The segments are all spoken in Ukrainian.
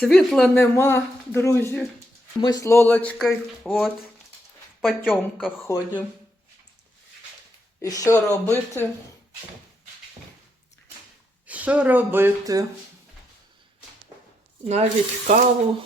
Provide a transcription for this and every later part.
Світла нема, друзі. Ми з Лолочкою от в потемках ходимо. І що робити? Що робити? Навіть каву.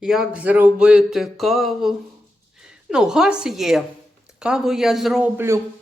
Як зробити каву? Ну, газ є. Каву я зроблю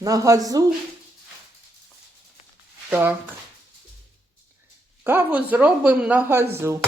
на газу. Так. Каву зробимо на газу.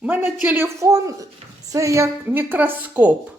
У мене телефон це як мікроскоп.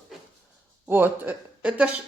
От, е, це ж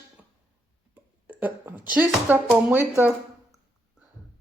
е, чиста помита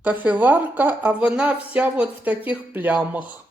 кофеварка, а вона вся от в таких плямах.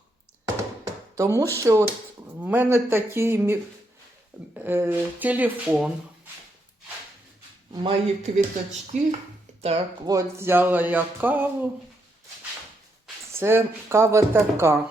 Тому що от в мене такий мі- е, телефон. Мої квіточки. Так, от взяла я каву. Це кава така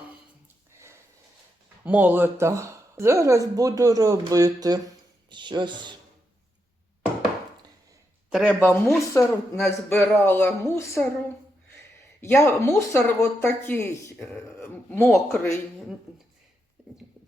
молота. Зараз буду робити щось. Треба мусор, назбирала мусору. Я мусор от такий е, мокрий.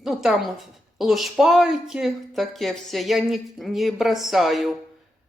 Ну там лушпайки, таке все. Я не, не бросаю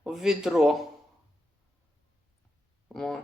в відро. О.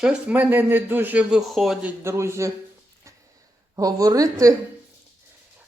Щось в мене не дуже виходить, друзі. Говорити.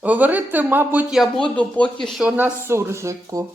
Говорити, мабуть, я буду поки що на суржику.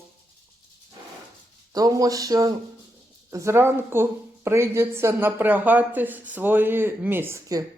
Тому що зранку прийдеться напрягати свої мізки.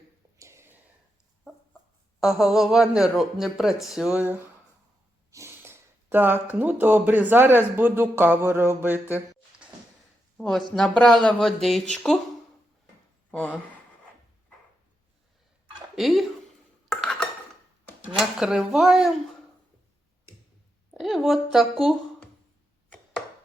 А голова не, не працює. Так, ну добре, зараз буду каву робити. Ось, набрала водичку. О. І накриваємо. І от таку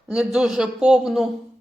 не дуже повну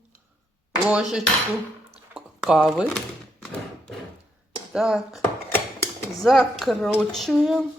ложечку кави. Так, закручуємо.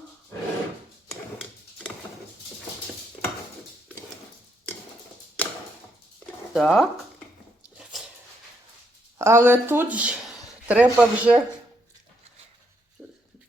Так. Але тут ж треба вже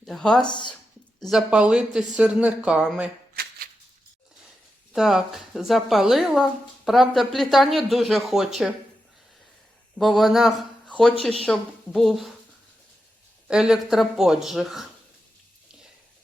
газ запалити сирниками. Так, запалила. Правда, плита не дуже хоче, бо вона хоче, щоб був електроподжиг.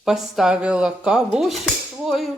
Поставила кавусю свою.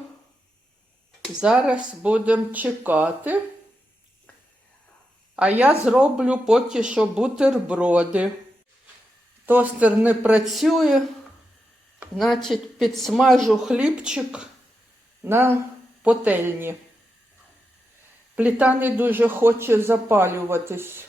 Зараз будемо чекати. А я зроблю поки що бутерброди. Тостер не працює, значить, підсмажу хлібчик на потельні. Плита не дуже хоче запалюватись.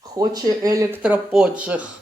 Хоче електроподжиг.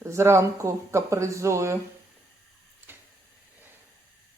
Зранку капризую.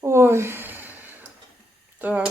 Ой. Так.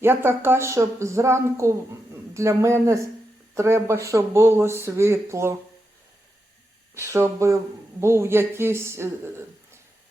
Я така, щоб зранку для мене треба, щоб було світло, щоб був якийсь е,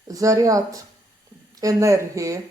заряд енергії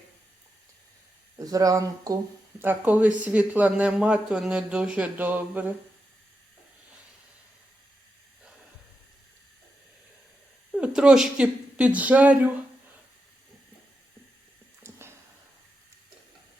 зранку. А коли світла нема, то не дуже добре. Трошки піджарю.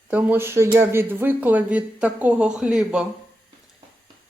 Тому що я відвикла від такого хліба.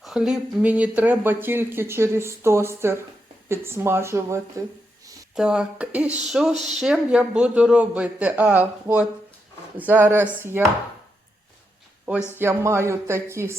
Хліб мені треба тільки через тостер підсмажувати. Так, і що з чим я буду робити? А, от зараз я ось я маю такі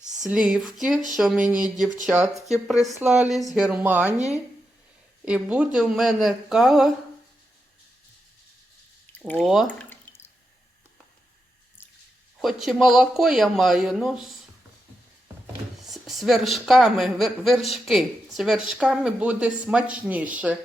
слівки, що мені дівчатки прислали з Германії. І буде в мене кава. О, Хоч і молоко я маю, ну вершками, вершки. З вершками буде смачніше.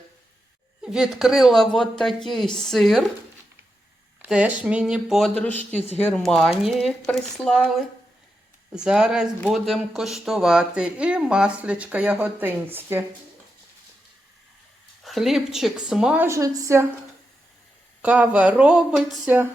Відкрила от такий сир. Теж мені подружки з Германії прислали. Зараз будемо коштувати. І масличко яготинське. Хлібчик смажиться, кава робиться.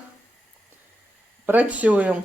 Працюємо.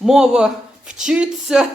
Мова вчиться.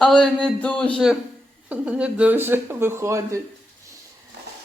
але не дуже, не дуже виходить.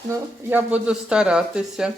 Ну, я буду старатися.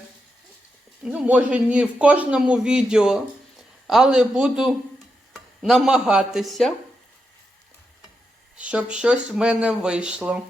Ну, може, не в кожному відео, але буду намагатися, щоб щось в мене вийшло.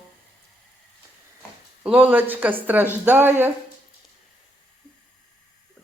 Лолочка страждає,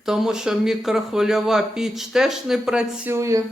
тому що мікрохвильова піч теж не працює.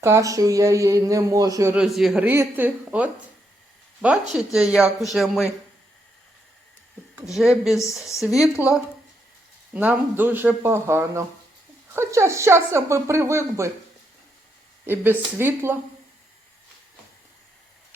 Кашу я їй не можу розігріти. От, бачите, як вже ми вже без світла нам дуже погано. Хоча з часом би привик би і без світла.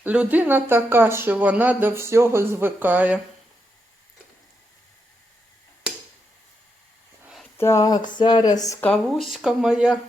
Людина така, що вона до всього звикає. Так, зараз кавуська моя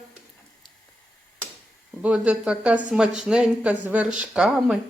буде така смачненька з вершками.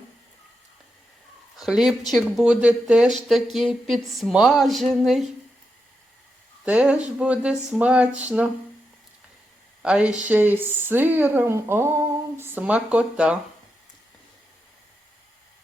Хлібчик буде теж такий підсмажений. Теж буде смачно. А ще й з сиром, о, смакота.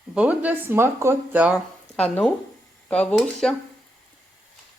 Буде смакота. А ну, кавуся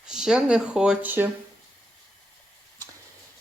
ще не хоче.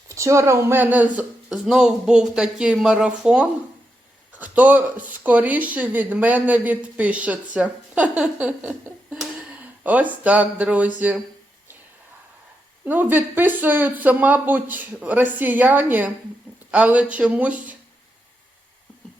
Вчора у мене з- знов був такий марафон. Хто скоріше від мене відпишеться. Ось так, друзі. Ну, відписуються, мабуть, росіяни, але чомусь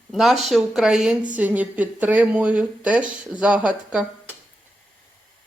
наші українці не підтримують. Теж загадка.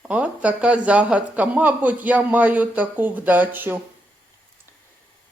От така загадка. Мабуть, я маю таку вдачу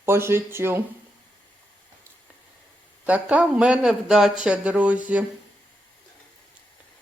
по життю. Така в мене вдача, друзі.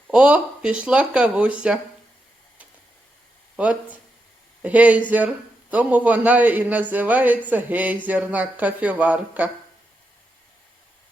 О, пішла кавуся. От гейзер. Тому вона і називається гейзерна кофеварка.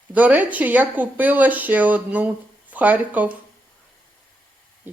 До речі, я купила ще одну в Харків.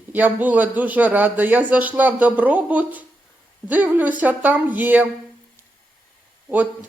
Я була дуже рада. Я зайшла в Добробут, дивлюся, там є. От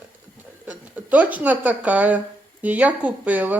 точно така. І я купила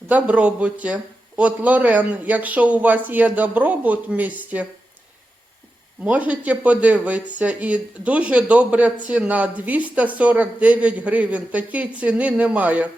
в Добробуті. От Лорен, якщо у вас є Добробут в місті, можете подивитися. І дуже добра ціна 249 гривень. Такої ціни немає.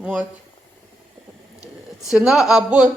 От. Ціна або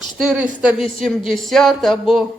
480, або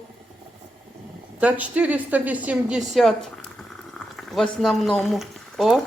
та 480 в основному. О,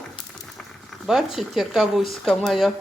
бачите, кавуська моя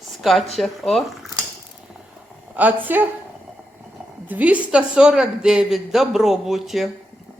скаче. О. А це 249 добробуті.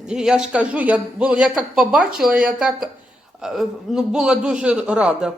І я ж кажу, я, була, я як побачила, я так е, ну, була дуже рада.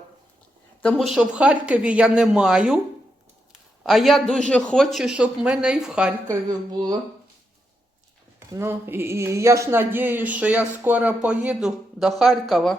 Тому що в Харкові я не маю, а я дуже хочу, щоб в мене і в Харкові було. Ну, і, і я ж надіюсь, що я скоро поїду до Харкова.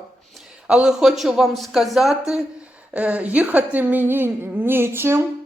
Але хочу вам сказати, е, їхати мені нічим,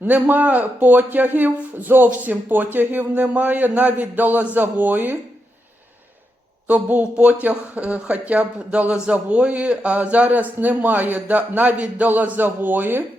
нема потягів, зовсім потягів немає, навіть до Лозової. То був потяг е, хоча б до Лозової, а зараз немає навіть до Лозової.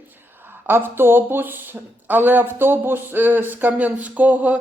Автобус, але автобус е, з Кам'янського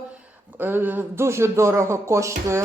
дуже дорого коштує.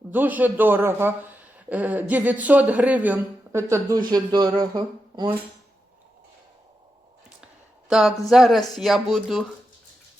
Дуже дорого. Е, 900 гривень це дуже дорого. Ось. Так, зараз я буду.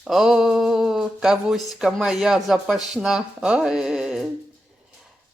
О, кавуська моя запашна. Ой,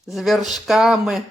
з вершками.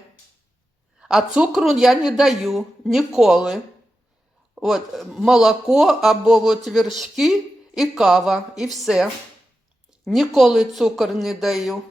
А цукру я не даю ніколи. От, молоко або от вершки і кава, і все. Ніколи цукор не даю.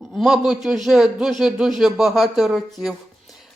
Мабуть, уже дуже-дуже багато років.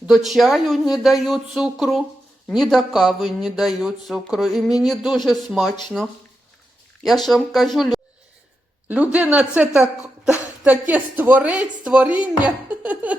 До чаю не даю цукру, ні до кави не даю цукру. І мені дуже смачно. Я ж вам кажу, людина це так, таке створить, створіння,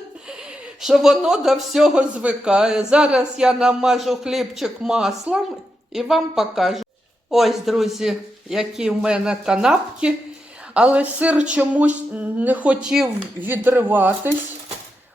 що воно до всього звикає. Зараз я намажу хлібчик маслом і вам покажу. Ось, друзі, які в мене канапки. Але сир чомусь не хотів відриватись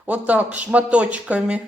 отак шматочками.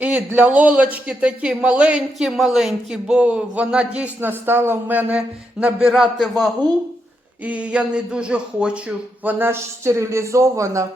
І для Лолочки такі маленькі-маленькі, бо вона дійсно стала в мене набирати вагу, і я не дуже хочу. Вона ж стерилізована.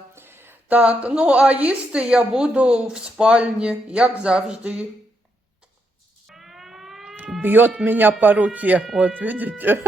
Так, ну а їсти я буду в спальні, як завжди. Бьет меня по руке, вот видите.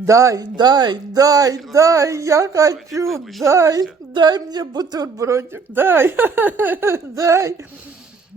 Дай, дай, дай, дай, я хочу, дай, дай мне бутербродик, дай, дай,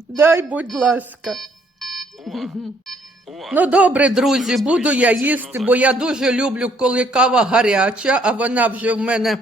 дай, будь ласка. Ну, добре, друзі, буду я їсти, бо я дуже люблю, коли кава гаряча, а вона вже в мене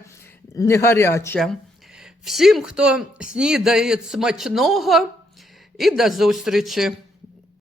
не гаряча. Всім, хто снідає смачного, і до зустрічі!